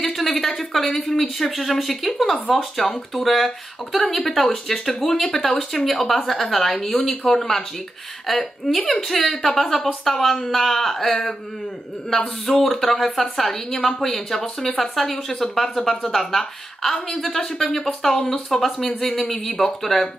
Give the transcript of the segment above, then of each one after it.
hej dziewczyny, witajcie w kolejnym filmie. Dzisiaj przyjrzymy się kilku nowościom, które, o które mnie pytałyście. Szczególnie pytałyście mnie o bazę Eveline, Unicorn Magic. E, nie wiem, czy ta baza powstała na, na wzór trochę Farsali, nie mam pojęcia, bo w sumie Farsali już jest od bardzo, bardzo dawna, a w międzyczasie pewnie powstało mnóstwo baz, między innymi Vibo, które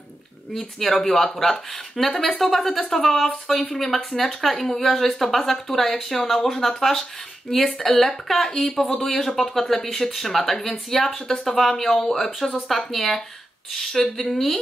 nic nie robiła akurat. Natomiast tą bazę testowała w swoim filmie Maksineczka i mówiła, że jest to baza, która jak się ją nałoży na twarz, jest lepka i powoduje, że podkład lepiej się trzyma. Tak więc ja przetestowałam ją e, przez ostatnie 3 dni,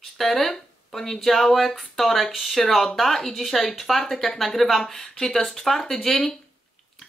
4, poniedziałek, wtorek, środa i dzisiaj czwartek jak nagrywam, czyli to jest czwarty dzień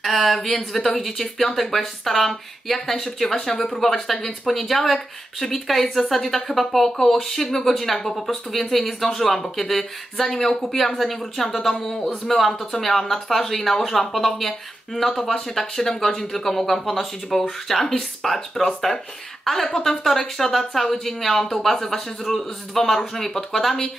E, więc Wy to widzicie w piątek, bo ja się starałam jak najszybciej właśnie wypróbować, tak więc poniedziałek przybitka jest w zasadzie tak chyba po około 7 godzinach, bo po prostu więcej nie zdążyłam, bo kiedy zanim ją kupiłam, zanim wróciłam do domu, zmyłam to co miałam na twarzy i nałożyłam ponownie, no to właśnie tak 7 godzin tylko mogłam ponosić, bo już chciałam iść spać, proste. Ale potem wtorek, środa, cały dzień miałam tą bazę właśnie z, z dwoma różnymi podkładami.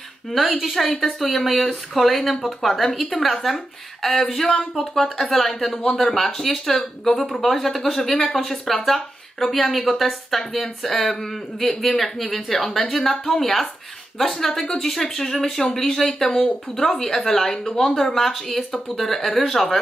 No i dzisiaj testujemy je z kolejnym podkładem i tym razem e, wzięłam podkład Eveline, ten Wonder Match. Jeszcze go wypróbować, dlatego że wiem jak on się sprawdza. Robiłam jego test, tak więc um, wie, wiem jak mniej więcej on będzie. Natomiast Właśnie dlatego dzisiaj przyjrzymy się bliżej temu pudrowi Eveline Wonder Match i jest to puder ryżowy.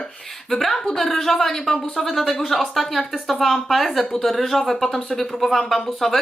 Wybrałam puder ryżowy, a nie bambusowy, dlatego że ostatnio jak testowałam paezę puder ryżowy, potem sobie próbowałam bambusowy,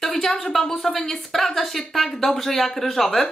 to widziałam, że bambusowy nie sprawdza się tak dobrze jak ryżowy.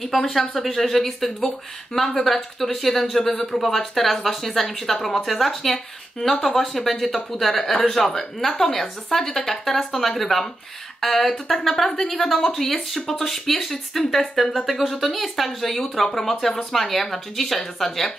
I pomyślałam sobie, że jeżeli z tych dwóch mam wybrać któryś jeden, żeby wypróbować teraz właśnie zanim się ta promocja zacznie, no to właśnie będzie to puder ryżowy. Natomiast w zasadzie tak jak teraz to nagrywam, e, to tak naprawdę nie wiadomo, czy jest się po co śpieszyć z tym testem, dlatego że to nie jest tak, że jutro promocja w Rosmanie, znaczy dzisiaj w zasadzie,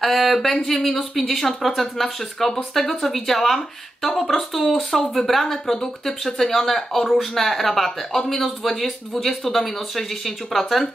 e, będzie minus 50% na wszystko, bo z tego co widziałam, to po prostu są wybrane produkty przecenione o różne rabaty, od minus 20, 20 do minus 60%.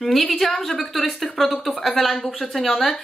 Nie widziałam, żeby któryś z tych produktów Eveline był przeceniony.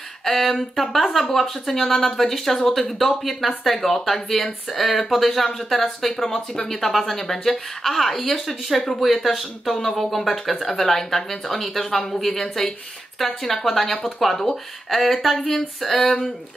Ta baza była przeceniona na 20 zł do 15, tak więc e, podejrzewam, że teraz w tej promocji pewnie ta baza nie będzie. Aha, i jeszcze dzisiaj próbuję też tą nową gąbeczkę z Eveline, tak więc o niej też Wam mówię więcej w trakcie nakładania podkładu. E, tak więc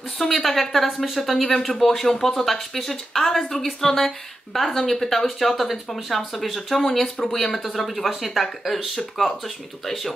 w sumie tak jak teraz myślę, to nie wiem, czy było się po co tak śpieszyć, ale z drugiej strony bardzo mnie pytałyście o to, więc pomyślałam sobie, że czemu nie spróbujemy to zrobić właśnie tak e, szybko. Coś mi tutaj się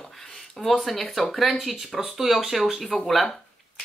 włosy nie chcą kręcić, prostują się już i w ogóle.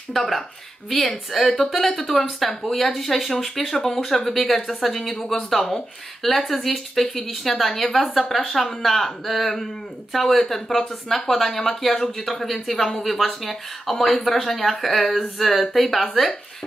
Dobra, więc e, to tyle tytułem wstępu. Ja dzisiaj się śpieszę, bo muszę wybiegać w zasadzie niedługo z domu. Lecę zjeść w tej chwili śniadanie. Was zapraszam na um, cały ten proces nakładania makijażu, gdzie trochę więcej Wam mówię właśnie o moich wrażeniach e, z tej bazy.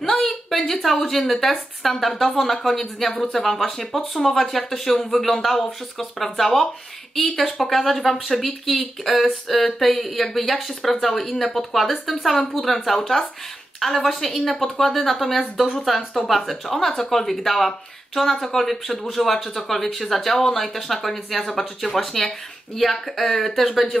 No i będzie całodzienny test standardowo. Na koniec dnia wrócę Wam właśnie podsumować, jak to się wyglądało, wszystko sprawdzało i też pokazać Wam przebitki e, tej, jakby jak się sprawdzały inne podkłady z tym samym pudrem cały czas ale właśnie inne podkłady, natomiast dorzucając tą bazę, czy ona cokolwiek dała, czy ona cokolwiek przedłużyła, czy cokolwiek się zadziało, no i też na koniec dnia zobaczycie właśnie jak e, też będzie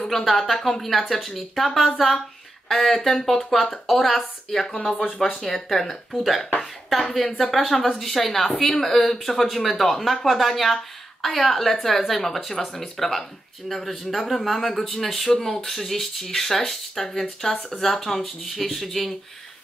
wyglądała ta kombinacja, czyli ta baza, e, ten podkład oraz jako nowość właśnie ten puder. Tak więc zapraszam Was dzisiaj na film, e, przechodzimy do nakładania, a ja lecę zajmować się własnymi sprawami. Dzień dobry, dzień dobry. Mamy godzinę 7.36, tak więc czas zacząć dzisiejszy dzień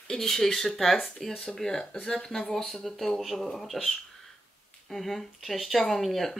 i dzisiejszy test. Ja sobie zepnę włosy do tyłu, żeby chociaż mhm, częściowo mi nie,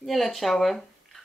nie leciały.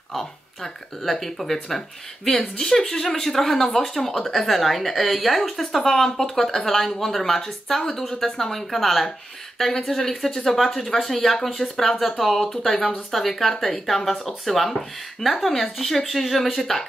O, tak lepiej powiedzmy. Więc dzisiaj przyjrzymy się trochę nowościom od Eveline. E, ja już testowałam podkład Eveline Wonder Match. Jest cały duży test na moim kanale. Tak więc jeżeli chcecie zobaczyć właśnie jak on się sprawdza, to tutaj Wam zostawię kartę i tam Was odsyłam. Natomiast dzisiaj przyjrzymy się tak.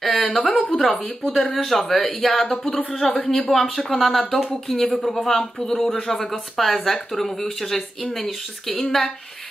E, nowemu pudrowi, puder ryżowy. Ja do pudrów ryżowych nie byłam przekonana, dopóki nie wypróbowałam pudru ryżowego z PZ, który mówiłyście, że jest inny niż wszystkie inne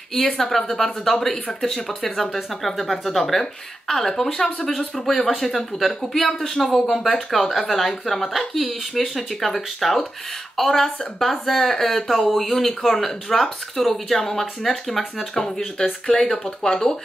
i jest naprawdę bardzo dobry i faktycznie potwierdzam, to jest naprawdę bardzo dobry. Ale pomyślałam sobie, że spróbuję właśnie ten puder. Kupiłam też nową gąbeczkę od Eveline, która ma taki śmieszny, ciekawy kształt oraz bazę e, tą Unicorn Drops, którą widziałam u Maksineczki. Maksineczka mówi, że to jest klej do podkładu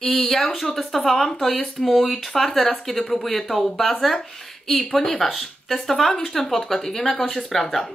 i ja już ją testowałam, to jest mój czwarty raz, kiedy próbuję tą bazę i ponieważ testowałam już ten podkład i wiem jak on się sprawdza,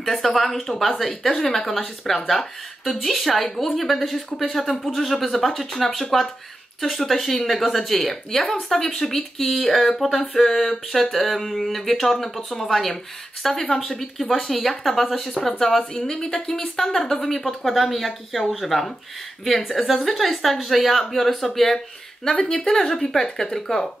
testowałam już tą bazę i też wiem jak ona się sprawdza, to dzisiaj głównie będę się skupiać na tym pudrze, żeby zobaczyć czy na przykład coś tutaj się innego zadzieje. Ja Wam wstawię przebitki e, potem e, przed e, wieczornym podsumowaniem. Wstawię Wam przebitki właśnie jak ta baza się sprawdzała z innymi takimi standardowymi podkładami, jakich ja używam. Więc zazwyczaj jest tak, że ja biorę sobie nawet nie tyle, że pipetkę, tylko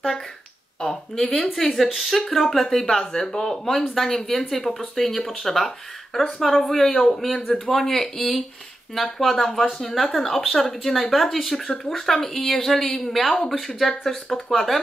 tak o, mniej więcej ze trzy krople tej bazy, bo moim zdaniem więcej po prostu jej nie potrzeba. Rozsmarowuję ją między dłonie i nakładam właśnie na ten obszar, gdzie najbardziej się przetłuszczam i jeżeli miałoby się dziać coś z podkładem,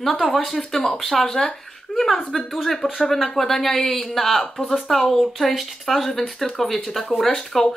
no to właśnie w tym obszarze nie mam zbyt dużej potrzeby nakładania jej na pozostałą część twarzy, więc tylko wiecie, taką resztką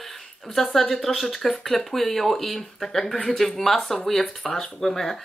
w zasadzie troszeczkę wklepuję ją i tak jakby wiecie, wmasowuję w twarz. W ogóle moja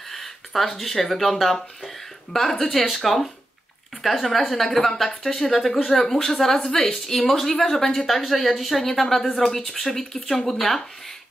twarz dzisiaj wygląda bardzo ciężko. W każdym razie nagrywam tak wcześnie, dlatego że muszę zaraz wyjść. I możliwe, że będzie tak, że ja dzisiaj nie dam rady zrobić przebitki w ciągu dnia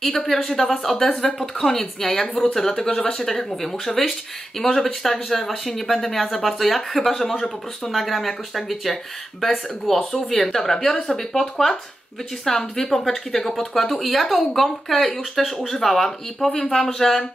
i dopiero się do Was odezwę pod koniec dnia, jak wrócę, dlatego że właśnie tak jak mówię, muszę wyjść i może być tak, że właśnie nie będę miała za bardzo jak, chyba, że może po prostu nagram jakoś tak, wiecie, bez głosu, więc dobra, biorę sobie podkład, wycisnęłam dwie pompeczki tego podkładu i ja tą gąbkę już też używałam. I powiem Wam, że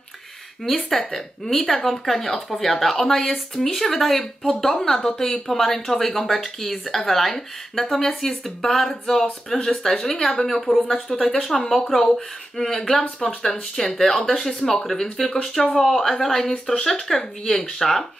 Niestety, mi ta gąbka nie odpowiada. Ona jest, mi się wydaje, podobna do tej pomarańczowej gąbeczki z Eveline, natomiast jest bardzo sprężysta. Jeżeli miałabym ją porównać, tutaj też mam mokrą mm, Glam Sponge ten ścięty, on też jest mokry, więc wielkościowo Eveline jest troszeczkę większa.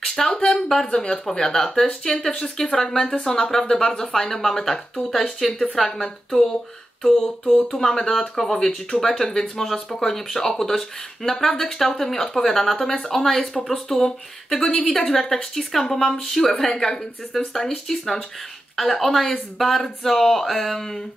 Kształtem bardzo mi odpowiada. Te ścięte wszystkie fragmenty są naprawdę bardzo fajne. Mamy tak, tutaj ścięty fragment, tu, tu, tu, tu mamy dodatkowo, wiecie, czubeczek, więc można spokojnie przy oku dość. Naprawdę kształtem mi odpowiada, natomiast ona jest po prostu, tego nie widać, bo jak tak ściskam, bo mam siłę w rękach, więc jestem w stanie ścisnąć, ale ona jest bardzo, um,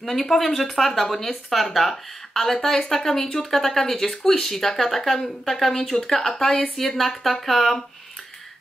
no nie powiem, że twarda, bo nie jest twarda, ale ta jest taka mięciutka, taka wiecie, squishy, taka, taka, taka mięciutka, a ta jest jednak taka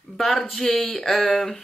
bardziej... Um,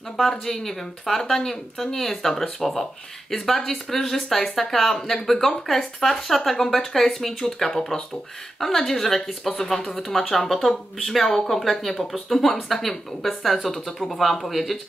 no bardziej, nie wiem, twarda, nie, to nie jest dobre słowo. Jest bardziej sprężysta, jest taka, jakby gąbka jest twardsza, ta gąbeczka jest mięciutka po prostu. Mam nadzieję, że w jakiś sposób Wam to wytłumaczyłam, bo to brzmiało kompletnie po prostu moim zdaniem bez sensu to, co próbowałam powiedzieć.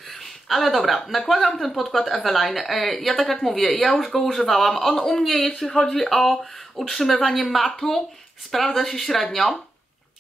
Ale dobra, nakładam ten podkład Eveline. E, ja tak jak mówię, ja już go używałam. On u mnie, jeśli chodzi o utrzymywanie matu, sprawdza się średnio.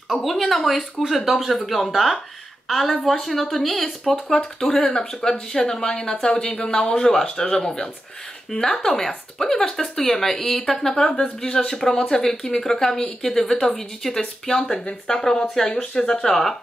Ogólnie na mojej skórze dobrze wygląda, ale właśnie no to nie jest podkład, który na przykład dzisiaj normalnie na cały dzień bym nałożyła, szczerze mówiąc. Natomiast, ponieważ testujemy i tak naprawdę zbliża się promocja wielkimi krokami i kiedy Wy to widzicie, to jest piątek, więc ta promocja już się zaczęła.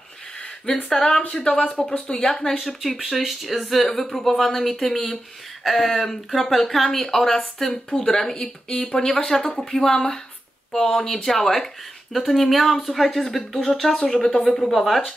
Więc starałam się do Was po prostu jak najszybciej przyjść z wypróbowanymi tymi e, kropelkami oraz tym pudrem I, i ponieważ ja to kupiłam w poniedziałek, no to nie miałam, słuchajcie, zbyt dużo czasu, żeby to wypróbować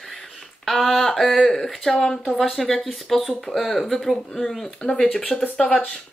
a y, chciałam to właśnie w jakiś sposób y, wyprób, y, no wiecie, przetestować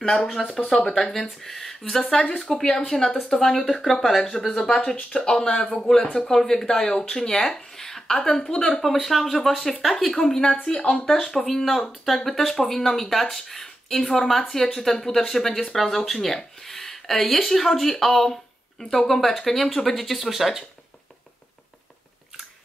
na różne sposoby, tak więc w zasadzie skupiłam się na testowaniu tych kropelek, żeby zobaczyć, czy one w ogóle cokolwiek dają, czy nie. A ten puder pomyślałam, że właśnie w takiej kombinacji on też powinno, to jakby też powinno mi dać informację, czy ten puder się będzie sprawdzał, czy nie. E, jeśli chodzi o tą gąbeczkę, nie wiem, czy będziecie słyszeć,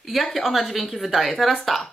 jakie ona dźwięki wydaje. Teraz ta.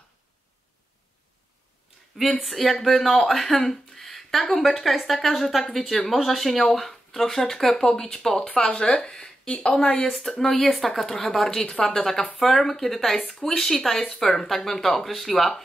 Więc jakby no, ta gąbeczka jest taka, że tak wiecie, można się nią troszeczkę pobić po twarzy i ona jest, no jest taka trochę bardziej twarda, taka firm, kiedy ta jest squishy, ta jest firm, tak bym to określiła.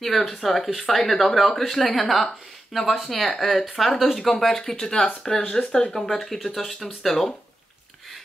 Nie wiem, czy są jakieś fajne, dobre określenia na, na właśnie e, twardość gąbeczki, czy na sprężystość gąbeczki, czy coś w tym stylu.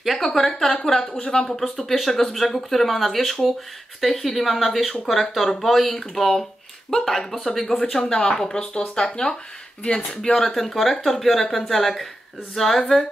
Jako korektor akurat używam po prostu pierwszego z brzegu, który mam na wierzchu. W tej chwili mam na wierzchu korektor Boeing, bo, bo tak, bo sobie go wyciągnęłam po prostu ostatnio. Więc biorę ten korektor, biorę pędzelek z Zoewy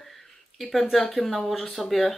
i pędzelkiem nałożę sobie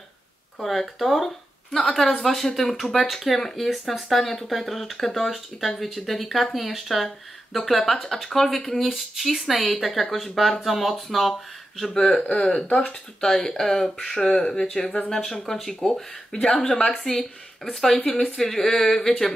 korektor. No a teraz właśnie tym czubeczkiem jestem w stanie tutaj troszeczkę dojść i tak wiecie, delikatnie jeszcze doklepać, aczkolwiek nie ścisnę jej tak jakoś bardzo mocno żeby e, dojść tutaj e, przy, wiecie, wewnętrznym kąciku. Widziałam, że Maxi w swoim filmie e, wiecie,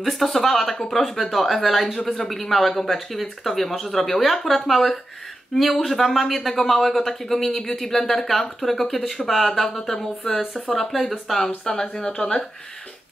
wystosowała taką prośbę do Eveline, żeby zrobili małe gąbeczki, więc kto wie, może zrobią. Ja akurat małych nie używam. Mam jednego małego takiego mini beauty blenderka, którego kiedyś chyba dawno temu w Sephora Play dostałam w Stanach Zjednoczonych,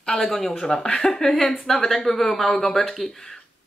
ale go nie używam. Więc nawet jakby były małe gąbeczki,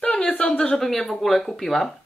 to nie sądzę, żebym je w ogóle kupiła.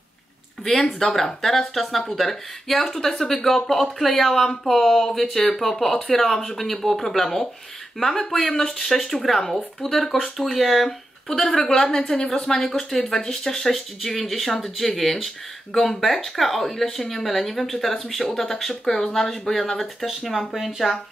Więc dobra, teraz czas na puder. Ja już tutaj sobie go poodklejałam, po, wiecie, po, pootwierałam, żeby nie było problemu. Mamy pojemność 6 gramów. Puder kosztuje... Puder w regularnej cenie w Rosmanie kosztuje 26,99. Gąbeczka, o ile się nie mylę. Nie wiem, czy teraz mi się uda tak szybko ją znaleźć, bo ja nawet też nie mam pojęcia,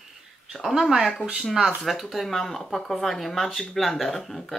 czy ona ma jakąś nazwę. Tutaj mam opakowanie Magic Blender, ok.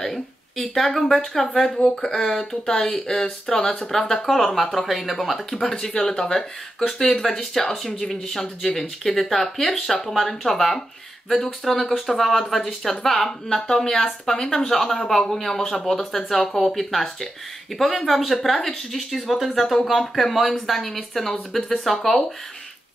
I ta gąbeczka według e, tutaj e, strony, co prawda kolor ma trochę inny, bo ma taki bardziej fioletowy, kosztuje 28,99, kiedy ta pierwsza pomarańczowa według strony kosztowała 22, natomiast pamiętam, że ona chyba ogólnie można było dostać za około 15. I powiem Wam, że prawie 30 zł za tą gąbkę moim zdaniem jest ceną zbyt wysoką.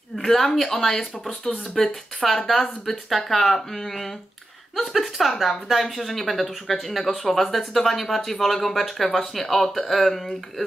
Dla mnie ona jest po prostu zbyt twarda, zbyt taka... Mm, no zbyt twarda. Wydaje mi się, że nie będę tu szukać innego słowa. Zdecydowanie bardziej wolę gąbeczkę właśnie od ym,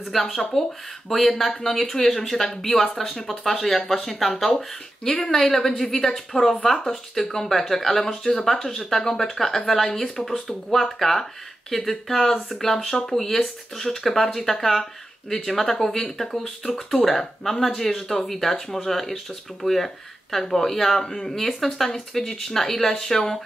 z Glam Shopu, bo jednak no nie czuję, że mi się tak biła strasznie po twarzy jak właśnie tamtą. Nie wiem na ile będzie widać porowatość tych gąbeczek, ale możecie zobaczyć, że ta gąbeczka Eveline jest po prostu gładka, kiedy ta z Glam Shopu jest troszeczkę bardziej taka wiecie, ma taką, taką strukturę. Mam nadzieję, że to widać. Może jeszcze spróbuję tak, bo ja mm, nie jestem w stanie stwierdzić na ile się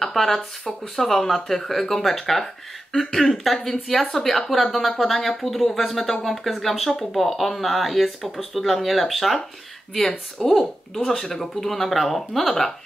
aparat sfokusował na tych gąbeczkach. tak więc ja sobie akurat do nakładania pudru wezmę tą gąbkę z Glam Shopu, bo ona jest po prostu dla mnie lepsza. Więc, uuu, dużo się tego pudru nabrało. No dobra,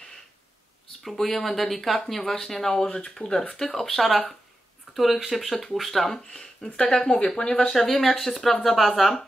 spróbujemy delikatnie właśnie nałożyć puder w tych obszarach, w których się przetłuszczam. Więc tak jak mówię, ponieważ ja wiem jak się sprawdza baza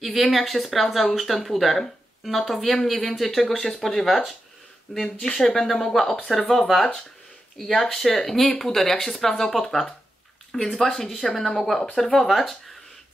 i wiem jak się sprawdzał już ten puder, no to wiem mniej więcej czego się spodziewać więc dzisiaj będę mogła obserwować, jak się, nie puder, jak się sprawdzał podkład. Więc właśnie dzisiaj będę mogła obserwować,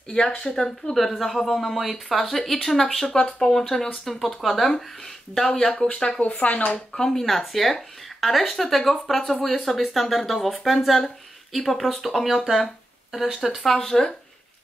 jak się ten puder zachował na mojej twarzy i czy na przykład w połączeniu z tym podkładem dał jakąś taką fajną kombinację, a resztę tego wpracowuję sobie standardowo w pędzel i po prostu omiotę resztę twarzy,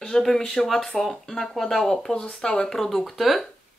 żeby mi się łatwo nakładało pozostałe produkty.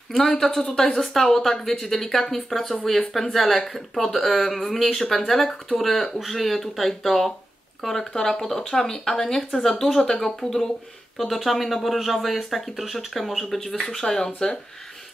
No i to, co tutaj zostało, tak wiecie, delikatnie wpracowuję w pędzelek, pod, w mniejszy pędzelek, który użyję tutaj do korektora pod oczami, ale nie chcę za dużo tego pudru pod oczami, no bo ryżowy jest taki troszeczkę, może być wysuszający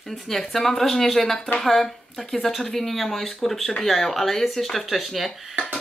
więc nie chcę. Mam wrażenie, że jednak trochę takie zaczerwienienia mojej skóry przebijają, ale jest jeszcze wcześnie.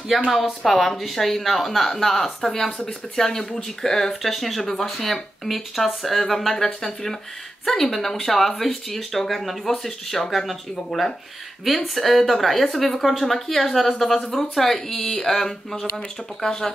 Ja mało spałam. Dzisiaj na, na, nastawiłam sobie specjalnie budzik e, wcześniej, żeby właśnie mieć czas e, Wam nagrać ten film, zanim będę musiała wyjść i jeszcze ogarnąć włosy, jeszcze się ogarnąć i w ogóle. Więc e, dobra, ja sobie wykończę makijaż, zaraz do Was wrócę i może Wam jeszcze pokażę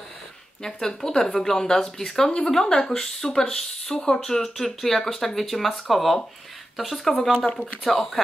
jak ten puder wygląda z bliska. On nie wygląda jakoś super sucho, czy, czy, czy jakoś tak wiecie maskowo. To wszystko wygląda póki co ok.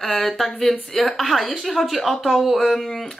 E, tak więc, e, aha, jeśli chodzi o, tą,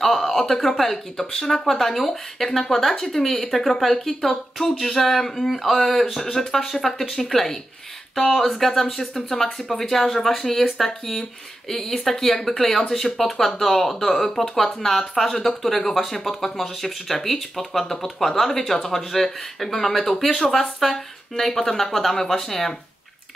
o, o, te kropelki, to przy nakładaniu, jak nakładacie tymi, te kropelki, to czuć, że, mm, że, że twarz się faktycznie klei to zgadzam się z tym, co Maxi powiedziała, że właśnie jest taki, jest taki jakby klejący się podkład, do, do, podkład na twarzy, do którego właśnie podkład może się przyczepić, podkład do podkładu, ale wiecie o co chodzi, że jakby mamy tą pierwszą warstwę, no i potem nakładamy właśnie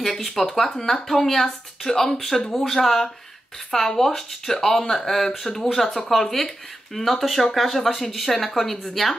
jakiś podkład, natomiast czy on przedłuża trwałość, czy on y, przedłuża cokolwiek, no to się okaże właśnie dzisiaj na koniec dnia,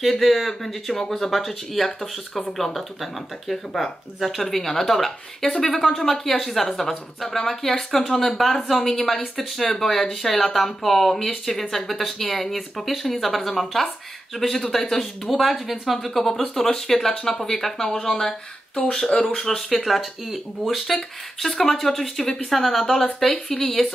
kiedy będziecie mogły zobaczyć jak to wszystko wygląda. Tutaj mam takie chyba zaczerwienione. Dobra, ja sobie wykończę makijaż i zaraz do Was wrócę. Dobra, makijaż skończony, bardzo minimalistyczny, bo ja dzisiaj latam po mieście, więc jakby też nie, nie po pierwsze nie za bardzo mam czas, żeby się tutaj coś dłubać, więc mam tylko po prostu rozświetlacz na powiekach nałożony, tusz, róż, rozświetlacz i błyszczyk. Wszystko macie oczywiście wypisane na dole. W tej chwili jest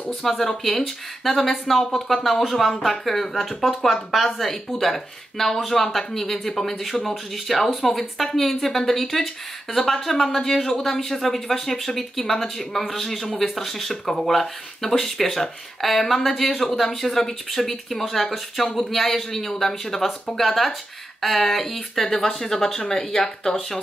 8.05, natomiast na podkład nałożyłam tak, e, znaczy podkład, bazę i puder nałożyłam tak mniej więcej pomiędzy 7.30 a 8, więc tak mniej więcej będę liczyć. Zobaczę, mam nadzieję, że uda mi się zrobić właśnie przebitki. Mam, nadzieję, mam wrażenie, że mówię strasznie szybko w ogóle, no bo się śpieszę. E, mam nadzieję, że uda mi się zrobić przebitki może jakoś w ciągu dnia, jeżeli nie uda mi się do Was pogadać. E, i wtedy właśnie zobaczymy jak to się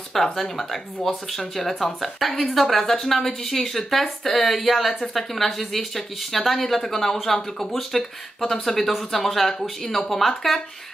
sprawdza, nie ma tak włosy wszędzie lecące. Tak więc dobra, zaczynamy dzisiejszy test, e, ja lecę w takim razie zjeść jakieś śniadanie, dlatego nałożyłam tylko błyszczyk, potem sobie dorzucę może jakąś inną pomadkę,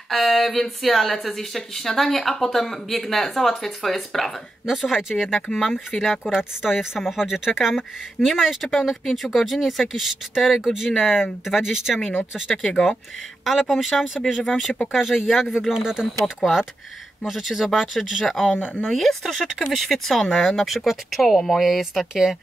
e, więc ja lecę zjeść jakieś śniadanie, a potem biegnę załatwiać swoje sprawy. No słuchajcie, jednak mam chwilę, akurat stoję w samochodzie, czekam. Nie ma jeszcze pełnych 5 godzin, jest jakieś 4 godziny 20 minut, coś takiego, ale pomyślałam sobie, że Wam się pokaże, jak wygląda ten podkład. możecie zobaczyć, że on no jest troszeczkę wyświecony. Na przykład czoło moje jest takie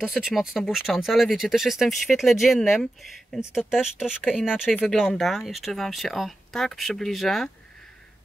dosyć mocno błyszczące, ale wiecie, też jestem w świetle dziennym, więc to też troszkę inaczej wygląda. Jeszcze Wam się o tak przybliżę,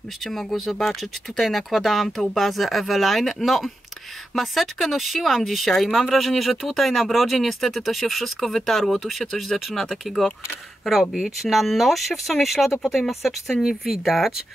byście mogły zobaczyć. Tutaj nakładałam tą bazę Eveline. No, maseczkę nosiłam dzisiaj. Mam wrażenie, że tutaj na brodzie niestety to się wszystko wytarło. Tu się coś zaczyna takiego robić. Na nosie w sumie śladu po tej maseczce nie widać.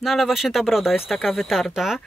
No ale właśnie ta broda jest taka wytarta.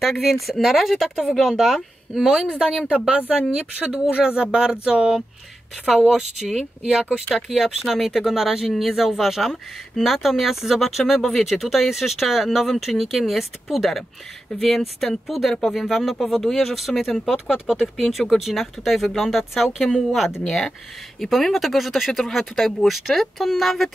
Tak więc na razie tak to wygląda. Moim zdaniem ta baza nie przedłuża za bardzo trwałości. Jakoś tak ja przynajmniej tego na razie nie zauważam. Natomiast zobaczymy, bo wiecie, tutaj jest jeszcze nowym czynnikiem jest puder. Więc ten puder, powiem Wam, no powoduje, że w sumie ten podkład po tych 5 godzinach tutaj wygląda całkiem ładnie. I pomimo tego, że to się trochę tutaj błyszczy, to nawet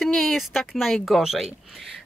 nie jest tak najgorzej.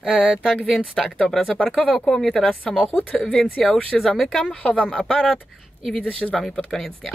E, tak więc tak, dobra, zaparkował koło mnie teraz samochód, więc ja już się zamykam, chowam aparat i widzę się z Wami pod koniec dnia.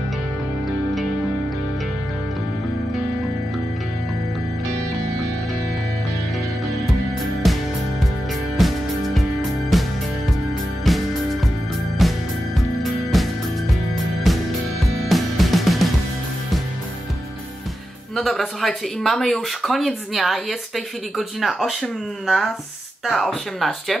Dobra, słuchajcie, i mamy już koniec dnia. Jest w tej chwili godzina 18.18,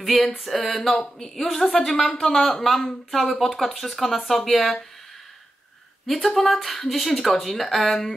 więc y, no już w zasadzie mam to na, mam cały podkład, wszystko na sobie nieco ponad 10 godzin.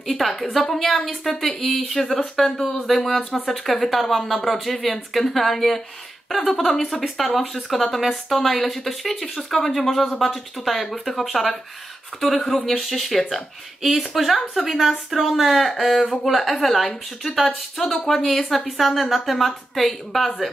I tak, zapomniałam niestety i się z rozpędu zdejmując maseczkę wytarłam na brodzie, więc generalnie prawdopodobnie sobie starłam wszystko, natomiast to na ile się to świeci, wszystko będzie można zobaczyć tutaj jakby w tych obszarach w których również się świecę. I spojrzałam sobie na stronę e, w ogóle Eveline, przeczytać co dokładnie jest napisane na temat tej bazy,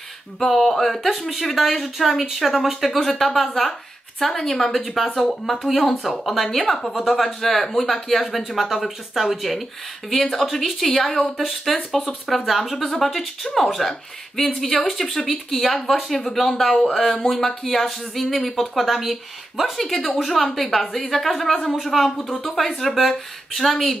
bo e, też mi się wydaje, że trzeba mieć świadomość tego, że ta baza wcale nie ma być bazą matującą. Ona nie ma powodować, że mój makijaż będzie matowy przez cały dzień, więc oczywiście ja ją też w ten sposób sprawdzałam, żeby zobaczyć, czy może. Więc widziałyście przebitki, jak właśnie wyglądał e, mój makijaż z innymi podkładami, właśnie kiedy użyłam tej bazy i za każdym razem używałam pudru Too Faced, żeby przynajmniej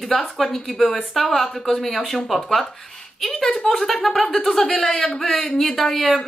dwa składniki były stałe, a tylko zmieniał się podkład. I widać było, że tak naprawdę to za wiele jakby nie daje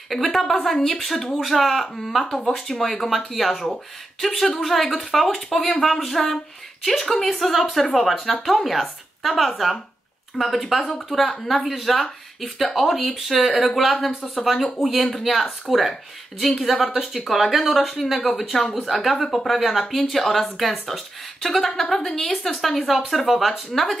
jakby ta baza nie przedłuża matowości mojego makijażu. Czy przedłuża jego trwałość? Powiem Wam, że ciężko mi jest to zaobserwować. Natomiast ta baza ma być bazą, która nawilża i w teorii przy regularnym stosowaniu ujędrnia skórę. Dzięki zawartości kolagenu roślinnego, wyciągu z agawy poprawia napięcie oraz gęstość, czego tak naprawdę nie jestem w stanie zaobserwować, nawet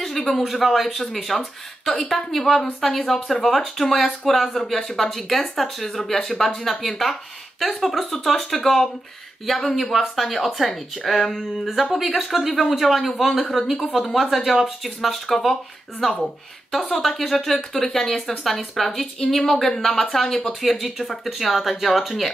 jeżeli bym używała jej przez miesiąc, to i tak nie byłabym w stanie zaobserwować, czy moja skóra zrobiła się bardziej gęsta, czy zrobiła się bardziej napięta. To jest po prostu coś, czego ja bym nie była w stanie ocenić. Um, zapobiega szkodliwemu działaniu wolnych rodników, odmładza, działa przeciwzmarszczkowo. Znowu, to są takie rzeczy, których ja nie jestem w stanie sprawdzić i nie mogę namacalnie potwierdzić, czy faktycznie ona tak działa, czy nie.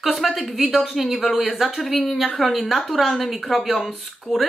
Kosmetyk widocznie niweluje zaczerwienienia, chroni naturalny mikrobiom skóry,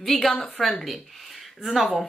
vegan friendly. Znowu,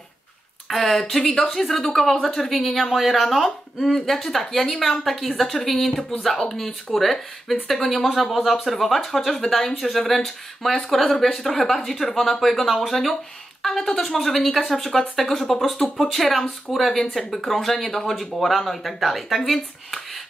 E, czy widocznie zredukował zaczerwienienia moje rano? Mm, znaczy tak, ja nie miałam takich zaczerwienień typu zaognień skóry, więc tego nie można było zaobserwować, chociaż wydaje mi się, że wręcz moja skóra zrobiła się trochę bardziej czerwona po jego nałożeniu, ale to też może wynikać na przykład z tego, że po prostu pocieram skórę, więc jakby krążenie dochodzi było rano i tak dalej. Tak więc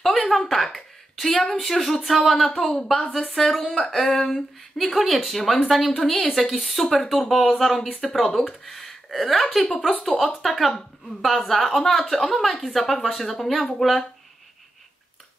powiem Wam tak, czy ja bym się rzucała na tą bazę serum? Niekoniecznie. Moim zdaniem to nie jest jakiś super turbo zarąbisty produkt raczej po prostu od taka baza, ona, czy ona ma jakiś zapach, właśnie zapomniałam w ogóle,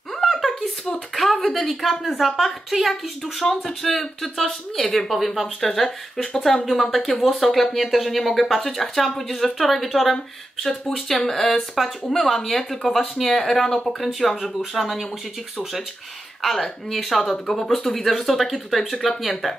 ma taki słodkawy, delikatny zapach, czy jakiś duszący, czy, czy coś, nie wiem, powiem Wam szczerze. Już po całym dniu mam takie włosy oklepnięte, że nie mogę patrzeć, a chciałam powiedzieć, że wczoraj wieczorem przed pójściem e, spać umyłam je, tylko właśnie rano pokręciłam, żeby już rano nie musieć ich suszyć. Ale mniejsza o to, tylko po prostu widzę, że są takie tutaj przyklapnięte.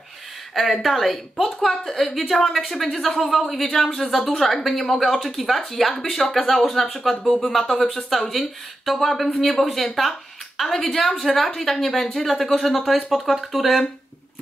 E, dalej, podkład e, wiedziałam jak się będzie zachowywał i wiedziałam, że za dużo jakby nie mogę oczekiwać. Jakby się okazało, że na przykład byłby matowy przez cały dzień, to byłabym w niebo wzięta, ale wiedziałam, że raczej tak nie będzie, dlatego że no to jest podkład, który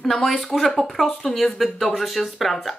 na mojej skórze po prostu niezbyt dobrze się sprawdza.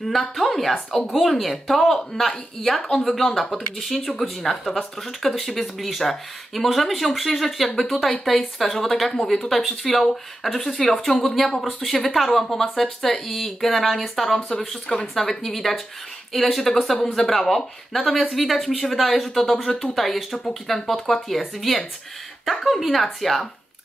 Natomiast ogólnie to, na jak on wygląda po tych 10 godzinach, to Was troszeczkę do siebie zbliżę i możemy się przyjrzeć jakby tutaj tej sferze, bo tak jak mówię, tutaj przed chwilą, znaczy przed chwilą, w ciągu dnia po prostu się wytarłam po maseczce i generalnie starłam sobie wszystko, więc nawet nie widać ile się tego sebum zebrało. Natomiast widać mi się wydaje, że to dobrze tutaj jeszcze póki ten podkład jest, więc ta kombinacja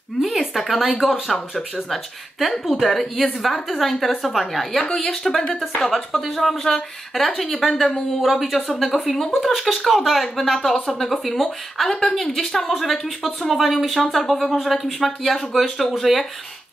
nie jest taka najgorsza, muszę przyznać. Ten puder jest warty zainteresowania. Ja go jeszcze będę testować. Podejrzewam, że raczej nie będę mu robić osobnego filmu, bo troszkę szkoda jakby na to osobnego filmu, ale pewnie gdzieś tam może w jakimś podsumowaniu miesiąca albo może w jakimś makijażu go jeszcze użyję.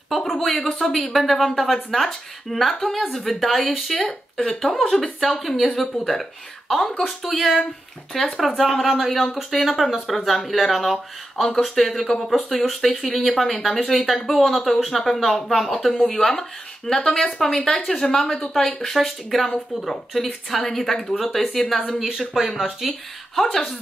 Popróbuję go sobie i będę Wam dawać znać. Natomiast wydaje się, że to może być całkiem niezły puder. On kosztuje, czy ja sprawdzałam rano ile on kosztuje? Na pewno sprawdzałam ile rano on kosztuje, tylko po prostu już w tej chwili nie pamiętam. Jeżeli tak było, no to już na pewno Wam o tym mówiłam. Natomiast pamiętajcie, że mamy tutaj 6 gramów pudru, czyli wcale nie tak dużo, to jest jedna z mniejszych pojemności. Chociaż z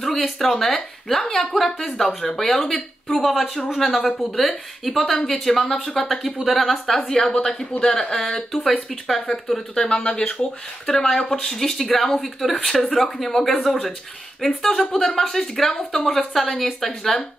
drugiej strony, dla mnie akurat to jest dobrze, bo ja lubię próbować różne nowe pudry i potem wiecie, mam na przykład taki puder Anastazji albo taki puder e, Too Faced Peach Perfect, który tutaj mam na wierzchu, które mają po 30 gramów i których przez rok nie mogę zużyć. Więc to, że puder ma 6 gramów, to może wcale nie jest tak źle.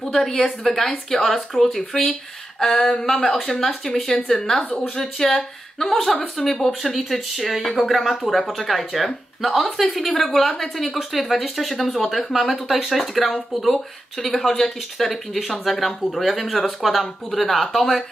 Puder jest wegański oraz cruelty free. E, mamy 18 miesięcy na zużycie. No można by w sumie było przeliczyć e, jego gramaturę, poczekajcie. No on w tej chwili w regularnej cenie kosztuje 27 zł. Mamy tutaj 6 gramów pudru, czyli wychodzi jakieś 4,50 za gram pudru. Ja wiem, że rozkładam pudry na atomy,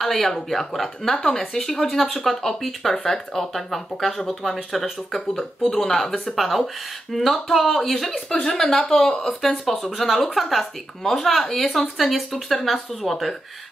ale ja lubię akurat. Natomiast jeśli chodzi na przykład o Peach Perfect, o tak Wam pokażę, bo tu mam jeszcze resztówkę pudru, pudru na wysypaną, no to jeżeli spojrzymy na to w ten sposób, że na Look Fantastic można, jest on w cenie 114 zł,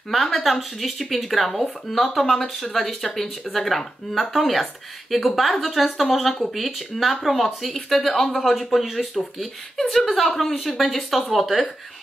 mamy tam 35 gramów, no to mamy 3,25 za gram. Natomiast jego bardzo często można kupić na promocji i wtedy on wychodzi poniżej stówki, więc żeby zaokrąglić, jak będzie 100 złotych,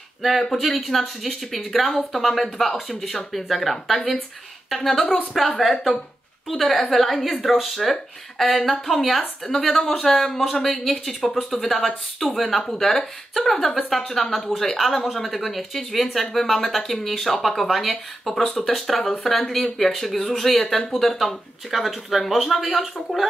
podzielić na 35 gramów, to mamy 2,85 za gram. Tak więc, tak na dobrą sprawę, to puder Eveline jest droższy, e, natomiast no wiadomo, że możemy nie chcieć po prostu wydawać stówy na puder, co prawda wystarczy nam na dłużej, ale możemy tego nie chcieć, więc jakby mamy takie mniejsze opakowanie, po prostu też travel friendly, jak się zużyje ten puder, to ciekawe czy tutaj można wyjąć w ogóle?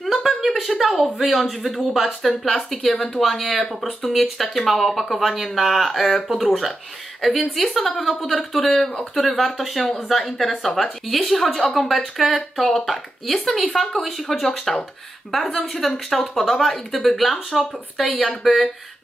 No pewnie by się dało wyjąć, wydłubać ten plastik i ewentualnie po prostu mieć takie małe opakowanie na e, podróże. E, więc jest to na pewno puder, który, o który warto się zainteresować. Jeśli chodzi o gąbeczkę, to tak. Jestem jej fanką, jeśli chodzi o kształt. Bardzo mi się ten kształt podoba i gdyby Glam Shop w tej jakby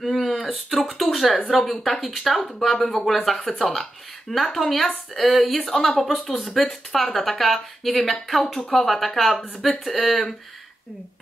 mm, strukturze zrobił taki kształt, byłabym w ogóle zachwycona. Natomiast y, jest ona po prostu zbyt twarda, taka, nie wiem, jak kauczukowa, taka zbyt...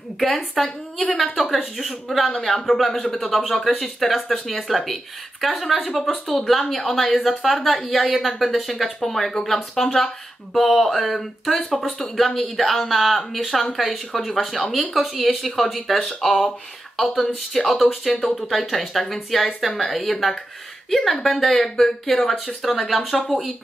gęsta, nie wiem jak to określić, już rano miałam problemy, żeby to dobrze określić, teraz też nie jest lepiej. W każdym razie po prostu dla mnie ona jest za twarda i ja jednak będę sięgać po mojego Glam Sponge'a, bo ym, to jest po prostu dla mnie idealna mieszanka, jeśli chodzi właśnie o miękkość i jeśli chodzi też o, o, ten, o tą ściętą tutaj część, tak więc ja jestem jednak jednak będę jakby kierować się w stronę Glam Shopu i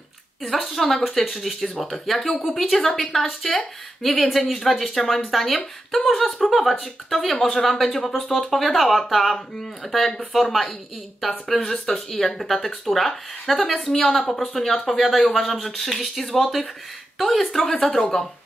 zwłaszcza, że ona kosztuje 30 zł. Jak ją kupicie za 15, nie więcej niż 20 moim zdaniem, to można spróbować. Kto wie, może Wam będzie po prostu odpowiadała ta, mm, ta jakby forma i, i ta sprężystość i jakby ta tekstura. Natomiast mi ona po prostu nie odpowiada i uważam, że 30 zł to jest trochę za drogo.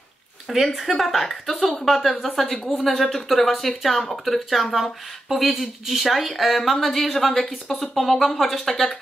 Więc chyba tak, to są chyba te w zasadzie główne rzeczy, które właśnie chciałam, o których chciałam Wam powiedzieć dzisiaj. E, mam nadzieję, że Wam w jakiś sposób pomogłam, chociaż tak jak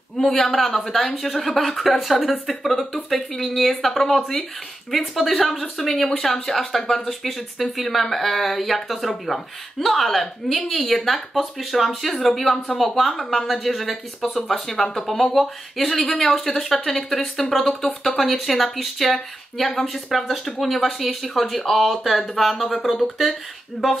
mówiłam rano, wydaje mi się, że chyba akurat żaden z tych produktów w tej chwili nie jest na promocji, więc podejrzewam, że w sumie nie musiałam się aż tak bardzo śpieszyć z tym filmem, e, jak to zrobiłam. No ale niemniej jednak pospieszyłam się, zrobiłam co mogłam, mam nadzieję, że w jakiś sposób właśnie Wam to pomogło. Jeżeli Wy miałyście doświadczenie któryś z tym produktów, to koniecznie napiszcie, jak Wam się sprawdza, szczególnie właśnie jeśli chodzi o te dwa nowe produkty, bo w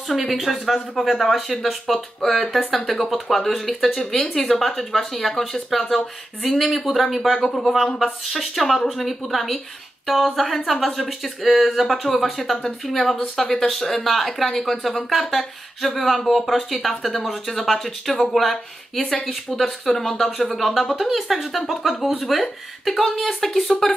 sumie większość z Was wypowiadała się też pod e, testem tego podkładu. Jeżeli chcecie więcej zobaczyć właśnie jak on się sprawdzał z innymi pudrami, bo ja go próbowałam chyba z sześcioma różnymi pudrami, to zachęcam Was, żebyście e, zobaczyły właśnie tamten film. Ja Wam zostawię też e, na ekranie końcowym kartę, żeby Wam było prościej. Tam wtedy możecie zobaczyć, czy w ogóle jest jakiś puder, z którym on dobrze wygląda, bo to nie jest tak, że ten podkład był zły, tylko on nie jest taki super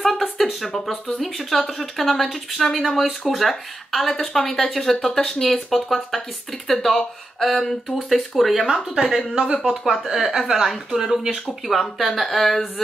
fantastyczny po prostu. Z nim się trzeba troszeczkę namęczyć, przynajmniej na mojej skórze, ale też pamiętajcie, że to też nie jest podkład taki stricte do um, tłustej skóry. Ja mam tutaj ten nowy podkład e, Eveline, który również kupiłam, ten z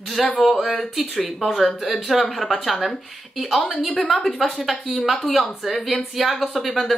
drzewo tea tree, boże, drzewem herbacianym i on niby ma być właśnie taki matujący, więc ja go sobie będę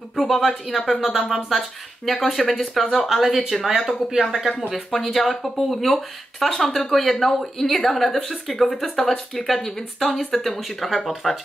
wypróbować i na pewno dam Wam znać, jak on się będzie sprawdzał, ale wiecie, no ja to kupiłam, tak jak mówię, w poniedziałek po południu, twarz mam tylko jedną i nie dam rady wszystkiego wytestować w kilka dni, więc to niestety musi trochę potrwać.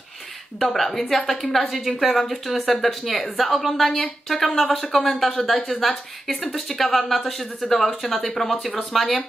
Dobra, więc ja w takim razie dziękuję Wam dziewczyny serdecznie za oglądanie, czekam na Wasze komentarze, dajcie znać, jestem też ciekawa na co się zdecydowałyście na tej promocji w Rosmanie,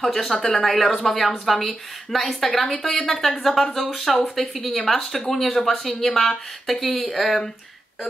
chociaż na tyle, na ile rozmawiałam z Wami na Instagramie, to jednak tak za bardzo już szału w tej chwili nie ma, szczególnie, że właśnie nie ma takiej...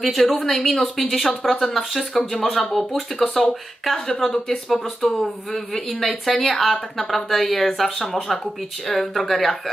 wiecie, równej minus 50% na wszystko, gdzie można było pójść, tylko są, każdy produkt jest po prostu w, w, innej cenie, a tak naprawdę je zawsze można kupić e, w drogeriach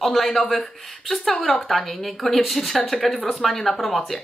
online'owych przez cały rok taniej, niekoniecznie trzeba czekać w Rosmanie na promocję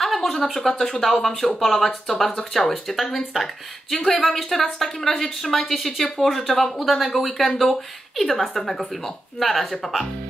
ale może na przykład coś udało Wam się upolować, co bardzo chciałyście. Tak więc tak, dziękuję Wam jeszcze raz w takim razie, trzymajcie się ciepło, życzę Wam udanego weekendu i do następnego filmu. Na razie, papa. Pa.